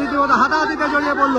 রীতিমতো জড়িয়ে পড়ল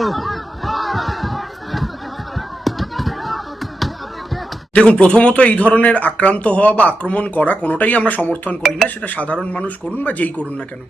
দেখুন, প্রথমত এই ধরনের আক্রান্ত হওয়া বা আক্রমণ করা কোনোটাই আমরা সমর্থন করি না, সেটা সাধারণ মানুষ করুন বা যেই করুন না কেন।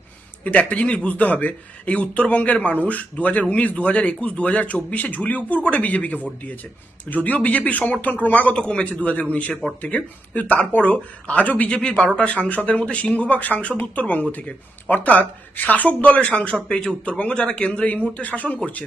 কিন্তু একটা জিনিস বুঝতে হবে, এই উত্তরবঙ্গের মানুষ দু হাজার উনিশ দু হাজার একুশ দু হাজার চব্বিশে ঝুলি উপর করে বিজেপিকে ভোট দিয়েছে। যদিও বিজেপির সমর্থন ক্রমাগত কমেছে দু হাজার উনিশের পর থেকে, কিন্তু তারপরেও আজও বিজেপির বারোটা সাংসদের মধ্যে সিংহভাগ সাংসদ উত্তরবঙ্গ থেকে। অর্থাৎ শাসক দলের সাংসদ পেয়েছে উত্তরবঙ্গ, যারা কেন্দ্রে এই মুহূর্তে শাসন করছে।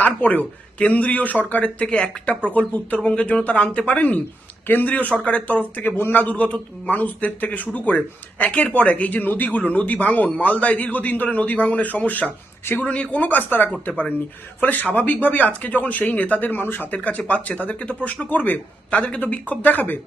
তারপরেও কেন্দ্রীয় সরকারের থেকে একটা প্রকল্প উত্তরবঙ্গের জন্য তারা আনতে পারেননি। কেন্দ্রীয় সরকারের তরফ থেকে বন্যা দুর্গত মানুষদের থেকে শুরু করে একের পর এক এই যে নদীগুলো, নদী ভাঙন, মালদায় দীর্ঘদিন ধরে নদী ভাঙনের সমস্যা, সেগুলো নিয়ে কোনো কাজ তারা করতে পারেননি। ফলে স্বাভাবিকভাবেই আজকে যখন সেই নেতাদের মানুষ হাতের কাছে পাচ্ছে, তাদেরকে তো প্রশ্ন করবে, তাদেরকে তো বিক্ষোভ দেখাবে।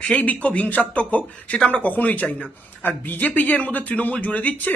সেই বিক্ষোভ হিংসাত্মক হোক, সেটা আমরা কখনোই চাই না। আর বিজেপি যে এর মধ্যে তৃণমূল জুড়ে দিচ্ছে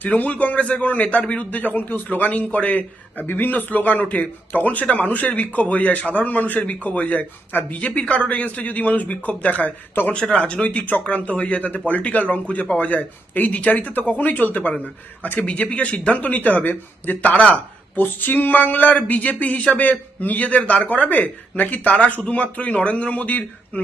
তৃণমূল কংগ্রেসের কোনো নেতার বিরুদ্ধে যখন কেউ স্লোগানিং করে, বিভিন্ন স্লোগান ওঠে, তখন সেটা মানুষের বিক্ষোভ হয়ে যায়, সাধারণ মানুষের বিক্ষোভ হয়ে যায়। আর বিজেপির কারোর এগেনস্টে যদি মানুষ বিক্ষোভ দেখায়, তখন সেটা রাজনৈতিক চক্রান্ত হয়ে যায়, তাতে পলিটিক্যাল রং খুঁজে পাওয়া যায়। এই দ্বিচারিতে তো কখনোই চলতে পারে না। আজকে বিজেপিকে সিদ্ধান্ত নিতে হবে যে তারা পশ্চিমবাংলার বিজেপি হিসাবে নিজেদের দাঁড় করাবে? নাকি তারা শুধুমাত্র শুধুমাত্রই নরেন্দ্র মোদীর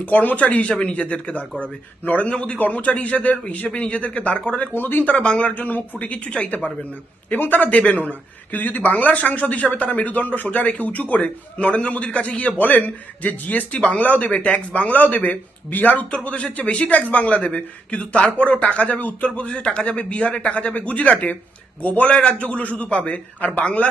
কর্মচারী হিসাবে নিজেদেরকে দাঁড় করাবে? নরেন্দ্র মোদী কর্মচারী হিসেবে হিসেবে নিজেদেরকে দাঁড় করালে কোনোদিন তারা বাংলার জন্য মুখ ফুটে কিচ্ছু চাইতে পারবেন না। এবং তারা দেবেনও না। কিন্তু যদি বাংলার সাংসদ হিসাবে তারা মেরুদণ্ড সোজা রেখে উঁচু করে নরেন্দ্র মোদীর কাছে গিয়ে বলেন যে জিএসটি বাংলাও দেবে ট্যাক্স বাংলাও দেবে, বিহার উত্তরপ্রদেশের চেয়ে বেশি ট্যাক্স বাংলা দেবে, কিন্তু তারপরেও টাকা যাবে উত্তরপ্রদেশে টাকা যাবে বিহারে, টাকা যাবে গুজরাটে গোবলয় রাজ্যগুলো শুধু পাবে, আর বাংলা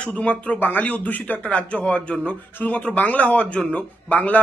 শুধুমাত্র বাঙালি অধ্যুষিত একটা রাজ্য হওয়ার জন্য, শুধুমাত্র বাংলা হওয়ার জন্য বাংলা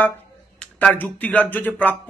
তার যুক্তিগ্রাহ্য যে প্রাপ্য,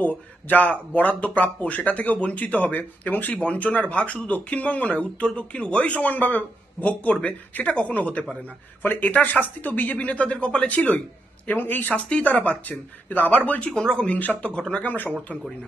যা বরাদ্দ প্রাপ্য, সেটা থেকেও বঞ্চিত হবে, এবং সেই বঞ্চনার ভাগ শুধু দক্ষিণবঙ্গ নয়, উত্তর, দক্ষিণ উভয়ই সমানভাবে ভোগ করবে, সেটা কখনো হতে পারে না। ফলে এটার শাস্তি তো বিজেপি নেতাদের কপালে ছিলই, এবং এই শাস্তিই তারা পাচ্ছেন। কিন্তু আবার বলছি কোনো রকম হিংসাত্মক ঘটনাকে আমরা সমর্থন করি না।